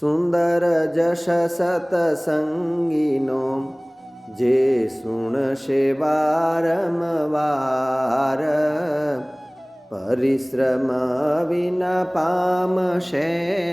સુંદર જશ સતસંગીનો જે સુણશે વારંવાર પરિશ્રમ વિના પામશે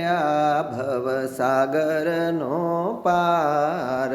આ ભવસાગરનો પાર.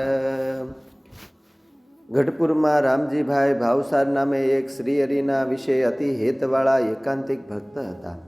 ગઢપુરમાં રામજીભાઈ ભાવસાર નામે એક શ્રી હરિના વિશે અતિ હેતવાળા એકાંતિક ભક્ત હતા.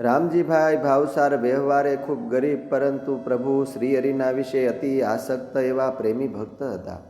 રામજીભાઈ ભાવસાર વ્યવહારે ખૂબ ગરીબ, પરંતુ પ્રભુ શ્રી હરિના વિશે અતિ આસક્ત એવા પ્રેમી ભક્ત હતા.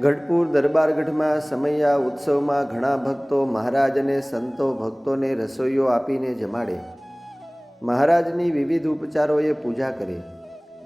ગઢપુર દરબારગઢમાં સમૈયા ઉત્સવમાં ઘણા ભક્તો મહારાજ અને સંતો ભક્તોને રસોઈઓ આપીને જમાડે. મહારાજની વિવિધ ઉપચારોએ પૂજા કરી.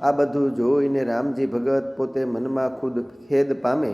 આ બધું જોઈને રામજી ભગત પોતે મનમાં ખુદ ખેદ પામે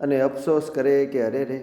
અને અફસોસ કરે કે અરે રે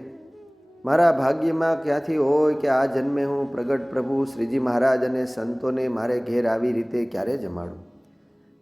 મારા ભાગ્યમાં ક્યાંથી હોય કે આ જન્મે હું પ્રગટ પ્રભુ, શ્રીજી મહારાજ અને સંતોને મારે ઘેર આવી રીતે ક્યારે જમાડું?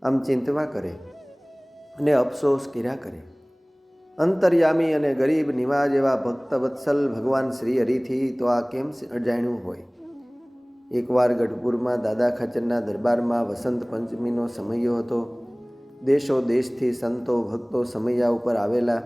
આમ ચિંતવા કરે અને અફસોસ કર્યા કરે. અંતર્યામી અને ગરીબ નિવાજ એવા ભક્ત વત્સલ ભગવાન શ્રી હરિથી તો આ કેમ અજાણ્યું હોય? એકવાર ગઢપુરમાં દાદા ખચરના દરબારમાં વસંત પંચમીનો સમયો હતો. દેશો દેશથી સંતો ભક્તો સમૈયા ઉપર આવેલા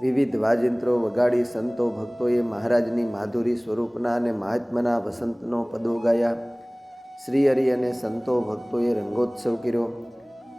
વિવિધ વાજિંત્રો વગાડી સંતો ભક્તોએ મહારાજની માધુરી સ્વરૂપના અને મહાત્માના વસંતનો પદો ગાયા. શ્રી હરિ અને સંતો ભક્તોએ રંગોત્સવ કર્યો.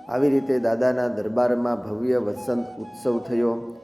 આવી રીતે દાદાના દરબારમાં ભવ્ય વસંત ઉત્સવ થયો.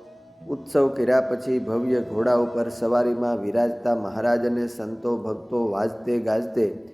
ઉત્સવ કર્યા પછી ભવ્ય ઘોડા ઉપર સવારીમાં વિરાજતા મહારાજ અને સંતો ભક્તો વાજતે ગાજતે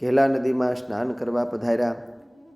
ઘેલા નદીમાં સ્નાન કરવા પધાર્યા.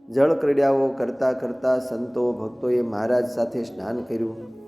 જળ ક્રીડાઓ કરતાં કરતાં સંતો ભક્તોએ મહારાજ સાથે સ્નાન કર્યું.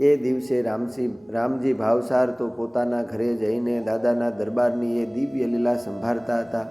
એ દિવસે રામસી, રામજી ભાવસાર તો પોતાના ઘરે જઈને દાદાના દરબારની એ દિવ્ય લીલા સંભાળતા હતા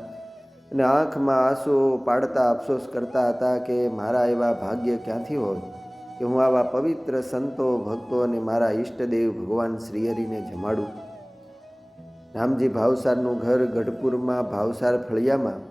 અને આંખમાં આંસુ પાડતા અફસોસ કરતા હતા કે મારા એવા ભાગ્ય ક્યાંથી હોય કે હું આવા પવિત્ર સંતો, ભક્તો અને મારા ઈષ્ટદેવ ભગવાન શ્રીહરિને જમાડું. રામજી ભાવસારનું ઘર ગઢપુરમાં ભાવસાર ફળિયામાં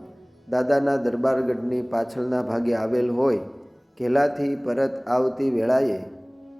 દાદાના દરબારગઢની પાછળના ભાગે આવેલ હોય કેલાથી પરત આવતી વેળાએ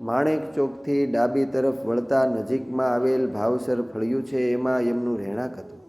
માણેક ચોકથી ડાબી તરફ વળતા નજીકમાં આવેલ ભાવસર ફળિયું છે, એમાં એમનું રહેણાંક હતું.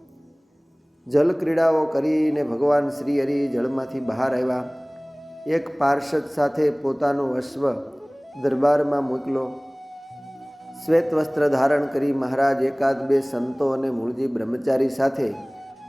જલક્રીડાઓ કરીને ભગવાન શ્રી હરિ જળમાંથી બહાર આવ્યા. એક પાર્ષદ સાથે પોતાનો અશ્વ દરબારમાં મોકલો શ્વેત વસ્ત્ર ધારણ કરી મહારાજ એકાદ બે સંતો અને મૂળજી બ્રહ્મચારી સાથે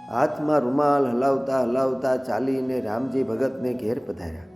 હાથમાં રૂમાલ હલાવતા હલાવતા ચાલીને રામજી ભગતને ઘેર પધાર્યા.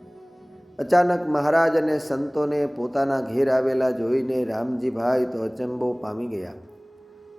અચાનક મહારાજ અને સંતોને પોતાના ઘેર આવેલા જોઈને રામજીભાઈ તો અચંબો પામી ગયા.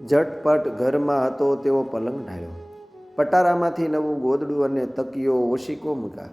ઝટપટ ઘરમાં હતો તેવો પલંગ ઢાળ્યો. પટારામાંથી નવું ગોદડું અને તકીઓ ઓશિકો મૂક્યા.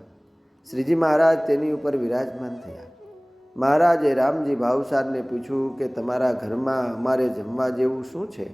શ્રીજી મહારાજ તેની ઉપર વિરાજમાન થયા. મહારાજે રામજી ભાવસારને પૂછ્યું કે તમારા ઘરમાં અમારે જમવા જેવું શું છે?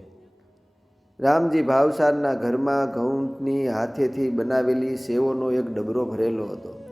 રામજી ભાવસારના ઘરમાં ઘઉંની હાથેથી બનાવેલી સેવોનો એક ડબરો ભરેલો હતો.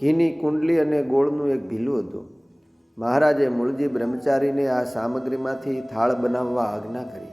ઘીની કુંડલી અને ગોળનું એક ભીલું હતું. મહારાજે મૂળજી બ્રહ્મચારીને આ સામગ્રીમાંથી થાળ બનાવવા આજ્ઞા કરી.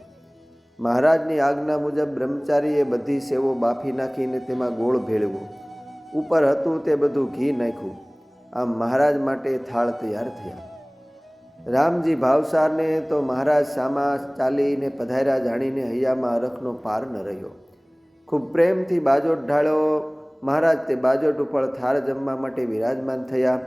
મહારાજની આજ્ઞા મુજબ બ્રહ્મચારીએ બધી સેવો બાફી નાખીને તેમાં ગોળ ભેળવો ઉપર હતું તે બધું ઘી નાખ્યું. આમ મહારાજ માટે થાળ તૈયાર થયા. રામજી ભાવસારને તો મહારાજ સામા ચાલીને પધાર્યા જાણીને હૈયામાં અરખનો પાર ન રહ્યો. ખૂબ પ્રેમથી બાજો ઢાળ્યો મહારાજ તે બાજોટ ઉપર થાળ જમવા માટે વિરાજમાન થયા.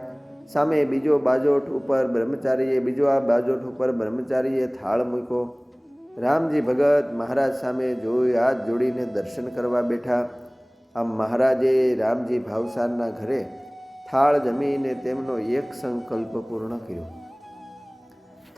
સામે બીજો બાજોટ ઉપર બ્રહ્મચારીએ, બીજો આ બાજોટ ઉપર બ્રહ્મચારીએ થાળ મૂક્યો. રામજી ભગત મહારાજ સામે જોઈ હાથ જોડીને દર્શન કરવા બેઠા. આમ મહારાજે રામજી ભાવસારના ઘરે થાળ જમીને તેમનો એક સંકલ્પ પૂર્ણ કર્યો.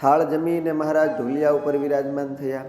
થાળ જમીને મહારાજ ઢોલિયા ઉપર વિરાજમાન થયા.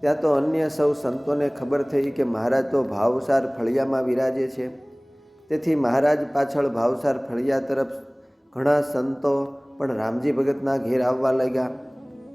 ત્યાં તો અન્ય સૌ સંતોને ખબર થઈ કે મહારાજ તો ભાવસાર ફળિયામાં વિરાજે છે. તેથી મહારાજ પાછળ ભાવસાર ફળિયા તરફ ઘણા સંતો પણ રામજી ભગતના ઘેર આવવા લાગ્યા.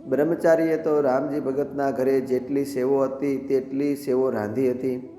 બ્રહ્મચારીએ તો રામજી ભગતના ઘરે જેટલી સેવો હતી તેટલી સેવો રાંધી હતી.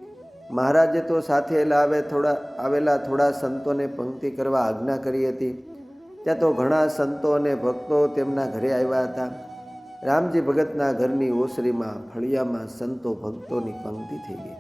મહારાજે તો સાથે લાવે થોડા, આવેલા થોડા સંતોને પંક્તિ કરવા આજ્ઞા કરી હતી. ત્યાં તો ઘણા સંતો અને ભક્તો તેમના ઘરે આવ્યા હતા. રામજી ભગતના ઘરની ઓસરીમાં ફળિયામાં સંતો ભક્તોની પંક્તિ થઈ ગઈ.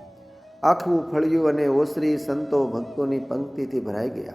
આખું ફળિયું અને ઓસરી સંતો ભક્તોની પંક્તિથી ભરાઈ ગયા.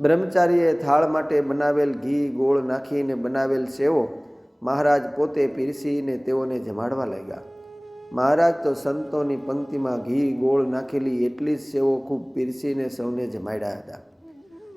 બ્રહ્મચારીએ થાળ માટે બનાવેલ ઘી ગોળ નાખીને બનાવેલ સેવો મહારાજ પોતે પીરસીને તેઓને જમાડવા લાગ્યા. મહારાજ તો સંતોની પંક્તિમાં ઘી ગોળ નાખેલી એટલી જ સેવો ખૂબ પીરસીને સૌને જમાડ્યા હતા.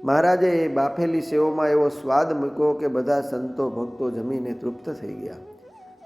મહારાજે એ બાફેલી સેવોમાં એવો સ્વાદ મૂક્યો કે બધા સંતો ભક્તો જમીને તૃપ્ત થઈ ગયા.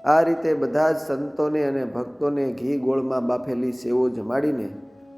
આ રીતે બધા જ સંતોને અને ભક્તોને ઘી ગોળમાં બાફેલી સેવો જમાડીને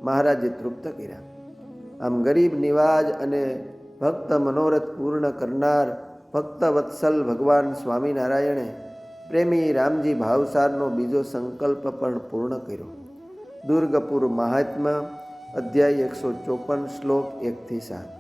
મહારાજે તૃપ્ત કર્યા. આમ ગરીબ નિવાજ અને ભક્ત મનોરથ પૂર્ણ કરનાર ભક્ત વત્સલ ભગવાન સ્વામિનારાયણે પ્રેમી રામજી ભાવસારનો બીજો સંકલ્પ પણ પૂર્ણ કર્યો. દુર્ગપુર મહાત્મા અધ્યાય એકસો ચોપન, શ્લોક એકથી સાત.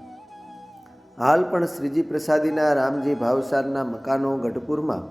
હાલ પણ શ્રીજી પ્રસાદીના રામજી ભાવસારના મકાનો ગઢપુરમાં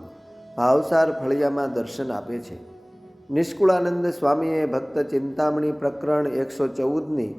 ભાવસાર ફળિયામાં દર્શન આપે છે. નિષ્કુળાનંદ સ્વામીએ ભક્ત ચિંતામણી પ્રકરણ એકસો ચૌદની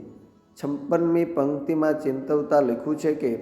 છપ્પનમી પંક્તિમાં ચિંતવતા લખ્યું છે કે,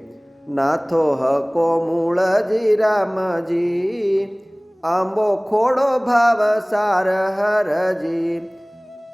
નાથો હકો મૂળજી રામજી, આંબો ખોડો ભાવ સાર હરજી,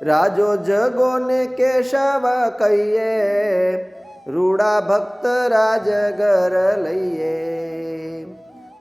રાજો જગોને કેશવ કહીએ રૂડા ભક્ત રાજગર લઈએ.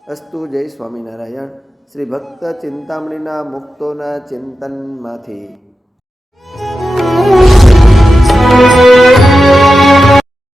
અસ્તુ જય સ્વામિનારાયણ. શ્રી ભક્ત ચિંતામણીના મુક્તોના ચિંતનમાંથી.